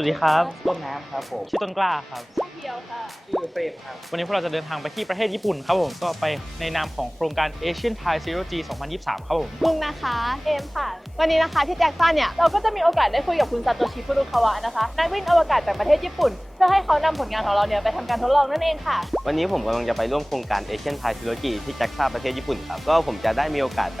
วัสดีครับ ต้นน้ำครับผม ชื่อต้นกล้าครับเพียวค่ะ ชื่อเฟรมครับ วันนี้พวกเราจะเดินทางไปที่ประเทศญี่ปุ่นครับผม ก็ไปในนามของโครงการ Asian Thai Zero G 2023 ครับผมบุ้งนะคะ เอมค่ะ วันนี้นะคะที่แจ็คสันเนี่ย เราก็จะมีโอกาสได้คุยกับคุณซาโตชิฟุรุคาวะนะคะ นักบินอวกาศจากประเทศญี่ปุ่น เพื่อให้เขานำผลงานของเราเนี่ยไปทำการทดลองนั่นเองค่ะ วันนี้ผมกำลังจะไปร่วมโครงการ Asian Thai Trilogy ที่แจ็กซ่าประเทศญี่ปุ่นครับ ก็ผมจะได้มีโอกาสไ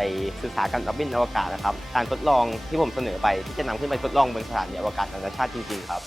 ปศึกษาการนักบินอวกาศนะครับ การทดลองที่ผมเสนอไปที่จะนำขึ้นไปทดลองบนสถานีอวกาศนานาชาติจริงๆครับ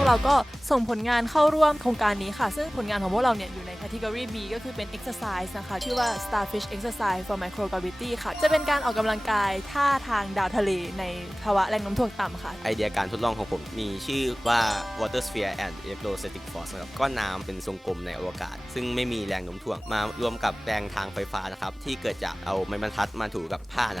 วกเราก็ส่งผลงานเข้าร่วมโครงการนี้ค่ะ ซึ่งผลงานของพวกเราเนี่ยอยู่ใน category B ก็คือเป็น exercise นะคะ ชื่อว่า starfish exercise for microgravity ค่ะ จะเป็นการออกกำลังกายท่าทางดาวทะเลในภาวะแรงโน้มถ่วงต่ำค่ะ ไอเดียการทดลองของผมมีชื่อว่า water sphere and electrostatic force นะครับก้อนน้ำเป็นทรงกลมในอวกาศ ซึ่งไม่มีแรงโน้มถ่วงมารวมกับแรงทางไฟฟ้านะครับที่เกิดจากเอาไม้บรรทัดมาถูกับผ้าน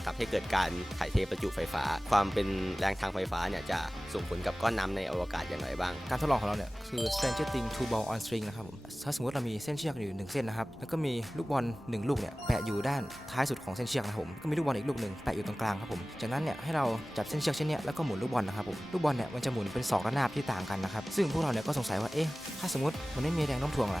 ะครับให้เกิดการถ่ายเทประจุไฟฟ้า ความเป็นแรงทางไฟฟ้าเนี่ยจะส่งผลกับก้อนน้ำในอวกาศอย่างไรบ้างการทดลองของเราเนี่ยคือ Stranger Things two ball on string นะครับผมถ้าสมมติเรามีเส้นเชือกอยู่หนึ่งเส้นนะครับแล้วก็มีลูกบอลหนึ่งลูกเนี่ยแปะอยู่ด้านท้ายสุดของเส้นเชือกนะครับผมก็มีลูกบอลอีกลูกหนึ่งแปะอยู่ตรงกลางครับผมจากนั้นเนี่ยให้เราจับเส้นเชือกเช่นนี้แล้วก็หมุนลูกบอลนะครับผมลูกบอลเนี่ยมันจะหมุนเป็นสองระนาบที่ต่างกันนะครับซึ่งพวกเราเนี่ยก็สงสัยว่าเอ๊ะถ้าสมมติมันไม่มีแรงโน้มถ่วงล่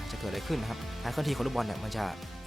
ะจะเกิดอะไรขึ้นนะครับการเคลื่อนที่ของลูกบอลเนี่ยมันจะ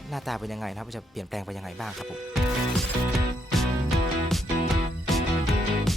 หน้าตาเป็นยังไงนะครับมันจะเปลี่ยนแปลงไปยังไงบ้างครับผม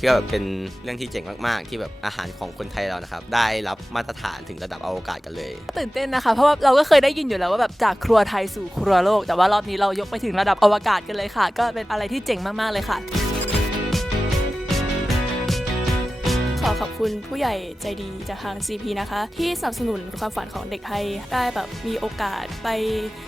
ก็แบบเป็นเรื่องที่เจ๋งมาก ๆ ที่แบบอาหารของคนไทยเรานะครับ ได้รับมาตรฐานถึงระดับอวกาศกันเลย ตื่นเต้นนะคะ เพราะว่าเราก็เคยได้ยินอยู่แล้วว่าแบบจากครัวไทยสู่ครัวโลก แต่ว่ารอบนี้เรายกไปถึงระดับอวกาศกันเลยค่ะ ก็เป็นอะไรที่เจ๋งมาก ๆ เลยค่ะ อขอบคุณผู้ใหญ่ใจดีจากทาง CP นะคะ ที่สนับสนุนความฝันของเด็กไทยได้แบบมีโอกาสไป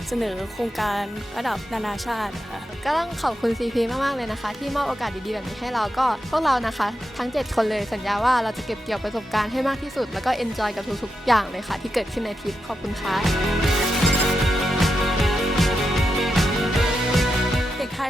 เสนอโครงการระดับนานาชาติะคะก็ต้องขอบคุณ CP มากๆเลยนะคะ ที่มอบโอกาสดีๆแบบนี้ให้เราก็พวกเรานะคะ ทั้ง 7 คนเลยสัญญาว่าเราจะเก็บเกี่ยวประสบการณ์ให้มากที่สุด แล้วก็ enjoy กับทุกๆอย่างเลยค่ะ ที่เกิดขึ้นในทริปขอบคุณค่ะ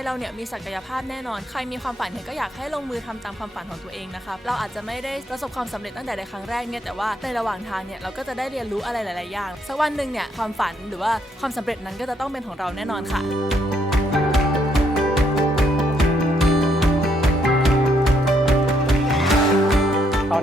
เราเนี่ยมีศักยภาพแน่นอน ใครมีความฝันเนี่ยก็อยากให้ลงมือทำตามความฝันของตัวเองนะคะเราอาจจะไม่ได้ประสบความสำเร็จตั้งแต่ในครั้งแรกเนี่ยแต่ว่าในระหว่างทางเนี่ยเราก็จะได้เรียนรู้อะไรหลาย ๆ อย่างสักวันหนึ่งเนี่ยความฝันหรือว่าความสำเร็จนั้นก็จะต้องเป็นของเราแน่นอนค่ะ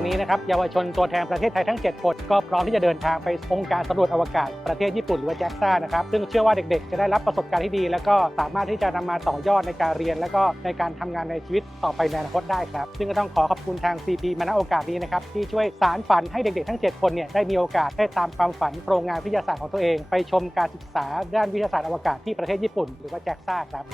นี้นะครับเยาวชนตัวแทนประเทศไทยทั้ง 7 คน ก็พร้อมที่จะเดินทางไปองค์การสำรวจอวกาศประเทศญี่ปุ่นหรือว่าแจ็กซ่านะครับซึ่งเชื่อว่าเด็กๆ จะได้รับประสบการณ์ที่ดี แล้วก็สามารถที่จะนำมาต่อยอดในการเรียน แล้วก็ในการทำงานในชีวิตต่อไปในอนาคตได้ครับ ซึ่งก็ต้องขอขอบคุณทาง CP มาณโอกาสนี้นะครับที่ช่วยสารฝันให้เด็กๆทั้ง 7 คนเนี่ยได้มีโอกาสได้ตามความฝันโครงงานวิทยาศาสตร์ของตัวเอง ไปชมการศึกษาด้านวิทยาศาสตร์อวกาศที่ประเทศญี่ปุ่น หรือว่าแจ็กซ่าครับ